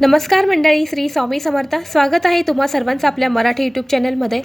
नमस्कार मंडळी श्री स्वामी समर्थ. स्वागत आहे तुम्हा सर्वांचं आपल्या मराठी यूट्यूब चॅनलमध्ये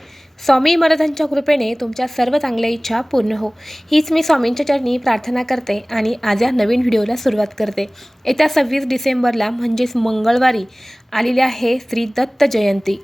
स्वामी मराठांच्या कृपेने तुमच्या सर्व चांगल्या इच्छा पूर्ण हो. हीच मी स्वामींच्या चरणी प्रार्थना करते आणि आज या नवीन व्हिडिओला सुरुवात करते. येत्या सव्वीस डिसेंबरला म्हणजेच मंगळवारी आलेली आहे श्री दत्त जयंती.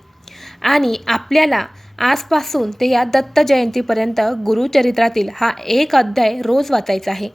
आणि आपल्याला आजपासून ते या दत्त जयंतीपर्यंत गुरुचरित्रातील हा एक अध्याय रोज वाचायचा आहे.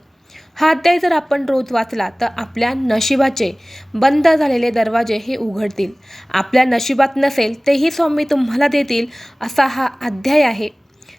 हा अध्याय जर आपण रोज वाचला तर आपल्या नशिबाचे बंद झालेले दरवाजे हे उघडतील. आपल्या नशिबात नसेल तेही स्वामी तुम्हाला देतील असा हा अध्याय आहे.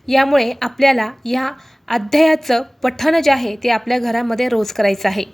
यामुळे आपल्याला या अध्यायाचं पठण जे आहे ते आपल्या घरामध्ये रोज करायचं आहे.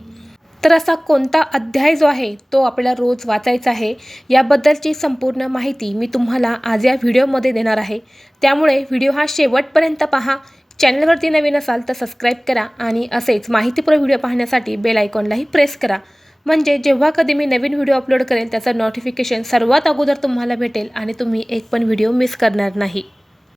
तर असा कोणता अध्याय जो आहे तो आपल्याला रोज वाचायचा आहे याबद्दलची संपूर्ण माहिती मी तुम्हाला आज या व्हिडिओमध्ये देणार आहे. त्यामुळे व्हिडिओ हा शेवटपर्यंत पहा. चॅनलवरती नवीन असाल तर सबस्क्राईब करा आणि असेच माहितीपूर्ण व्हिडिओ पाहण्यासाठी बेल आयकॉनलाही प्रेस करा. म्हणजे जेव्हा कधी मी नवीन व्हिडिओ अपलोड करेल त्याचं नोटिफिकेशन सर्वात अगोदर तुम्हाला भेटेल आणि तुम्ही एक पण व्हिडिओ मिस करणार नाही.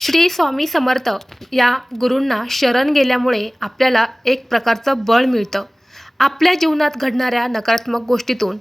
श्री स्वामी समर्थ या गुरूंना शरण गेल्यामुळे आपल्याला एक प्रकारचं बळ मिळतं. आपल्या जीवनात घडणाऱ्या नकारात्मक गोष्टीतून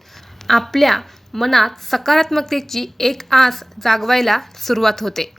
आपल्या मनात सकारात्मकतेची एक आस जागवायला सुरुवात होते.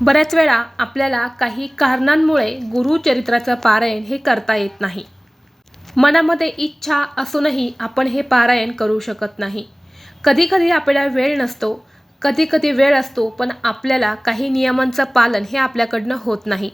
बऱ्याच वेळा आपल्याला काही कारणांमुळे गुरुचरित्राचं पारायण हे करता येत नाही. मनामध्ये इच्छा असूनही आपण हे पारायण करू शकत नाही. कधीकधी आपल्याला वेळ नसतो कधीकधी वेळ असतो पण आपल्याला काही नियमांचं पालन हे आपल्याकडनं होत नाही.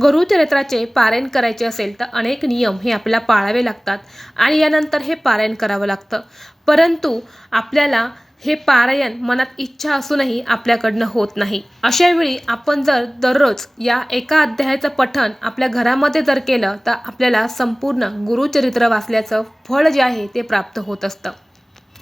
गुरुचरित्राचे पारायण करायचे असेल तर अनेक नियम हे आपल्याला पाळावे लागतात आणि यानंतर हे पारायण करावं लागतं. परंतु आपल्याला हे पारायण मनात इच्छा असूनही आपल्याकडनं होत नाही. अशावेळी आपण जर दररोज या एका अध्यायाचं पठण आपल्या घरामध्ये जर केलं तर आपल्याला संपूर्ण गुरुचरित्र वाचल्याचं फळ जे आहे ते प्राप्त होत असतं.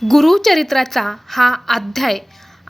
गुरुचरित्राचा हा अध्याय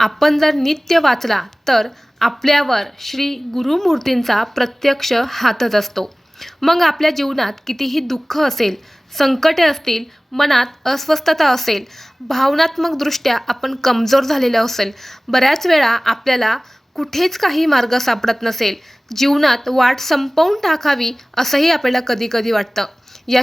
आपण जर नित्य वाचला तर आपल्यावर श्री गुरुमूर्तींचा प्रत्यक्ष हातच असतो. मग आपल्या जीवनात कितीही दुःख असेल संकटे असतील मनात अस्वस्थता असेल भावनात्मकदृष्ट्या आपण कमजोर झालेलं असेल बऱ्याच वेळा आपल्याला कुठेच काही मार्ग सापडत नसेल. जीवनात वाट संपवून टाकावी असंही आपल्याला कधीकधी वाटतं. या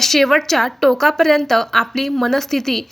शेवटच्या टोकापर्यंत आपली मनस्थिती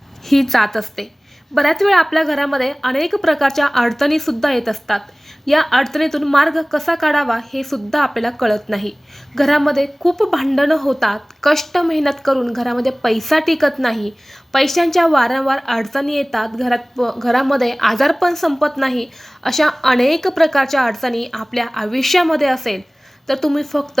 ही जात असते. बऱ्याच वेळा आपल्या घरामध्ये अनेक प्रकारच्या अडचणीसुद्धा येत असतात. या अडचणीतून मार्ग कसा काढावा हे सुद्धा आपल्याला कळत नाही. घरामध्ये खूप भांडणं होतात. कष्ट मेहनत करून घरामध्ये पैसा टिकत नाही. पैशांच्या वारंवार अडचणी येतात. घरात घरामध्ये आजारपण संपत नाही. अशा अनेक प्रकारच्या अडचणी आपल्या आयुष्यामध्ये असेल तर तुम्ही फक्त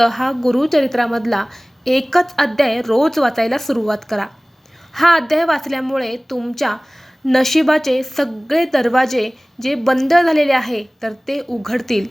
हा गुरुचरित्रामधला एकच अध्याय रोज वाचायला सुरुवात करा. हा अध्याय वाचल्यामुळे तुमच्या नशिबाचे सगळे दरवाजे जे बंद झालेले आहे तर ते उघडतील.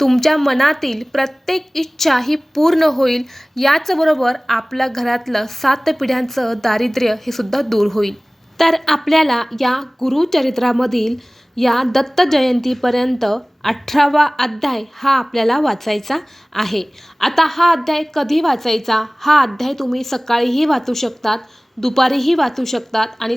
तुमच्या मनातील प्रत्येक इच्छा ही पूर्ण होईल. याचबरोबर आपल्या घरातलं सात पिढ्यांचं दारिद्र्य हे सुद्धा दूर होईल. तर आपल्याला या गुरुचरित्रामधील या दत्त जयंतीपर्यंत अठरावा अध्याय हा आपल्याला वाचायचा आहे. आता हा अध्याय कधी वाचायचा? हा अध्याय तुम्ही सकाळीही वाचू शकतात. दुपारीही वाचू शकतात आणि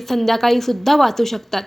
संध्याकाळीसुद्धा वाचू शकतात.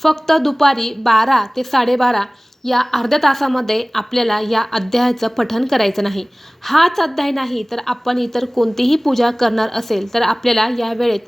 फक्त दुपारी बारा ते साडेबारा या अर्ध्या तासामध्ये आपल्याला या अध्यायाचं पठन करायचं नाही. हाच अध्याय नाही तर आपण इतर कोणतीही पूजा करणार असेल तर आपल्याला या वेळेत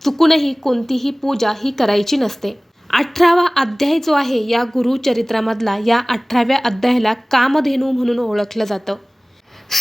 चुकूनही कोणतीही पूजा ही करायची नसते. अठरावा अध्याय जो आहे या गुरुचरित्रामधला या अठराव्या अध्यायाला कामधेनू म्हणून ओळखलं जातं.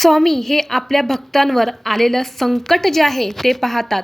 स्वामी हे आपल्या भक्तांवर आलेलं संकट जे आहे ते पाहतात.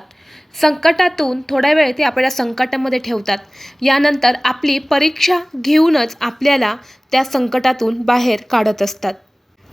संकटातून थोड्या वेळ ते आपल्याला संकटामध्ये ठेवतात. यानंतर आपली परीक्षा घेऊनच आपल्याला त्या संकटातून बाहेर काढत असतात.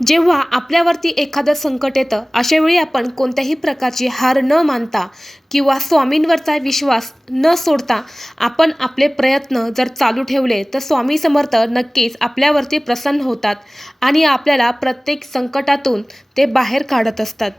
जेव्हा आपल्यावरती एखादं संकट येतं अशावेळी आपण कोणत्याही प्रकारची हार न मानता किंवा स्वामींवरचा विश्वास न सोडता आपण आपले प्रयत्न जर चालू ठेवले तर स्वामी समर्थ नक्कीच आपल्यावरती प्रसन्न होतात आणि आपल्याला प्रत्येक संकटातून ते बाहेर काढत असतात.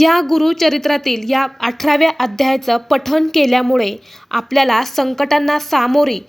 या गुरुचरित्रातील या अठराव्या अध्यायाचं पठण केल्यामुळे आपल्याला संकटांना सामोरी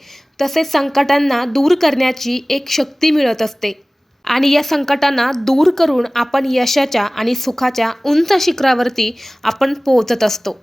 तसेच संकटांना दूर करण्याची एक शक्ती मिळत असते. आणि या संकटांना दूर करून आपण यशाच्या आणि सुखाच्या उंच शिखरावरती आपण पोहोचत असतो.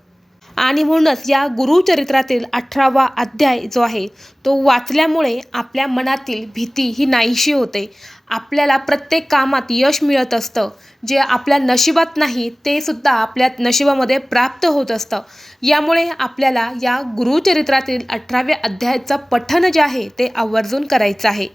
आणि म्हणूनच या गुरुचरित्रातील अठरावा अध्याय जो आहे तो वाचल्यामुळे आपल्या मनातील भीती ही नाहीशी होते. आपल्याला प्रत्येक कामात यश मिळत असतं. जे आपल्या नशिबात नाही ते सुद्धा आपल्या नशिबामध्ये प्राप्त होत असतं. यामुळे आपल्याला या गुरुचरित्रातील अठराव्या अध्यायाचं पठण जे आहे ते आवर्जून करायचं आहे.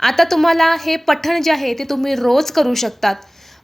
आता तुम्हाला हे पठण जे आहे ते तुम्ही रोज करू शकतात.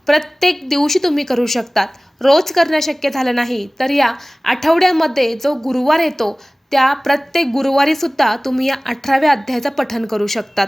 प्रत्येक दिवशी तुम्ही करू शकतात. रोज करणं शक्य झालं नाही. तर या आठवड्यामध्ये जो गुरुवार येतो त्या प्रत्येक गुरुवारीसुद्धा तुम्ही या अठराव्या अध्यायाचं पठन करू शकतात.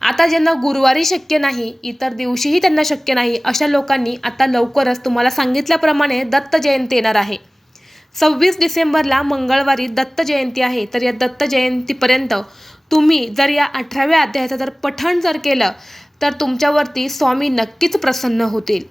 आता ज्यांना गुरुवारी शक्य नाही इतर दिवशीही त्यांना शक्य नाही अशा लोकांनी आता लवकरच तुम्हाला सांगितल्याप्रमाणे दत्त जयंती येणार आहे. सव्वीस डिसेंबरला मंगळवारी दत्त जयंती आहे. तर या दत्त जयंतीपर्यंत तुम्ही जर या अठराव्या अध्यायाचं जर पठण जर केलं तर तुमच्यावरती स्वामी नक्कीच प्रसन्न होतील.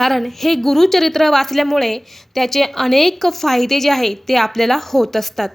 कारण हे गुरुचरित्र वाचल्यामुळे त्याचे अनेक फायदे जे आहेत ते आपल्याला होत असतात.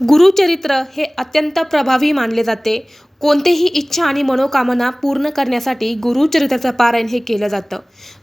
गुरुचरित्र हे अत्यंत प्रभावी मानले जाते. कोणतेही इच्छा आणि मनोकामना पूर्ण करण्यासाठी गुरुचरित्राचं पारायण हे केलं जातं.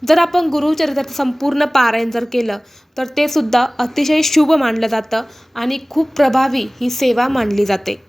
जर आपण गुरुचरित्राचं संपूर्ण पारायण जर केलं तर ते सुद्धा अतिशय शुभ मानलं जातं आणि खूप प्रभावी ही सेवा मानली जाते.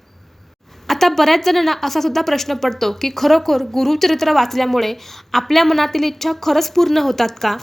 आता बऱ्याच जणांना असा सुद्धा प्रश्न पडतो की खरोखर गुरुचरित्र वाचल्यामुळे आपल्या मनातील इच्छा खरंच पूर्ण होतात का?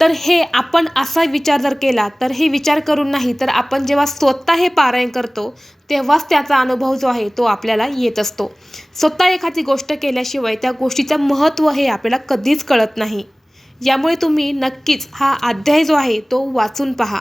तर हे आपण असा विचार जर केला तर हे विचार करून नाही तर आपण जेव्हा स्वतः हे पारायण करतो तेव्हाच त्याचा अनुभव जो आहे तो आपल्याला येत असतो. स्वतः एखादी गोष्ट केल्याशिवाय त्या गोष्टीचं महत्त्व हे आपल्याला कधीच कळत नाही. यामुळे तुम्ही नक्कीच हा अध्याय जो आहे तो वाचून पहा.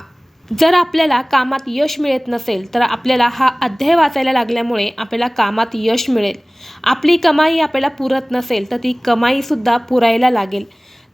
जर आपल्याला कामात यश मिळत नसेल तर आपल्याला हा अध्याय वाचायला लागल्यामुळे आपल्याला कामात यश मिळेल. आपली कमाई आपल्याला पुरत नसेल तर ती कमाईसुद्धा पुरायला लागेल.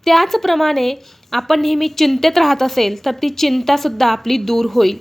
त्याचप्रमाणे आपण नेहमी चिंतेत राहत असेल तर ती चिंतासुद्धा आपली दूर होईल.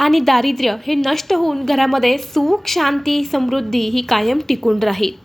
आणि दारिद्र्य हे नष्ट होऊन घरामध्ये सुख शांती समृद्धी ही कायम टिकून राहील.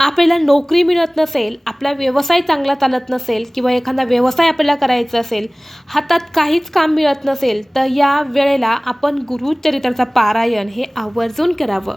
आपल्याला नोकरी मिळत नसेल आपला व्यवसाय चांगला चालत नसेल किंवा एखादा व्यवसाय आपल्याला करायचा असेल हातात काहीच काम मिळत नसेल तर या वेळेला आपण गुरुचरित्राचं पारायण हे आवर्जून करावं.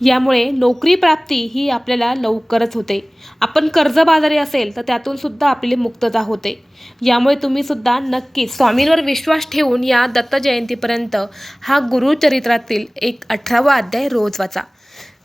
यामुळे नोकरी प्राप्ती ही आपल्याला लवकरच होते. आपण कर्जबाजारी असेल तर त्यातून सुद्धा आपली मुक्तता होते. यामुळे तुम्ही सुद्धा नक्कीच स्वामींवर विश्वास ठेवून या दत्त जयंतीपर्यंत हा गुरुचरित्रातील एक अठरावा अध्याय रोज वाचा.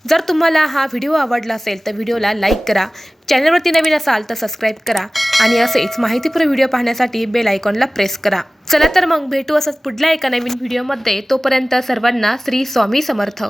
जर तुम्हाला हा व्हिडिओ आवडला असेल तर व्हिडिओला लाईक करा. चॅनलवरती नवीन असाल तर सबस्क्राईब करा. आणि असेच माहितीपूर्ण व्हिडिओ पाहण्यासाठी बेल आयकॉनला प्रेस करा. चला तर मग भेटू असंच पुढल्या एका नवीन व्हिडिओमध्ये. तोपर्यंत सर्वांना श्री स्वामी समर्थ.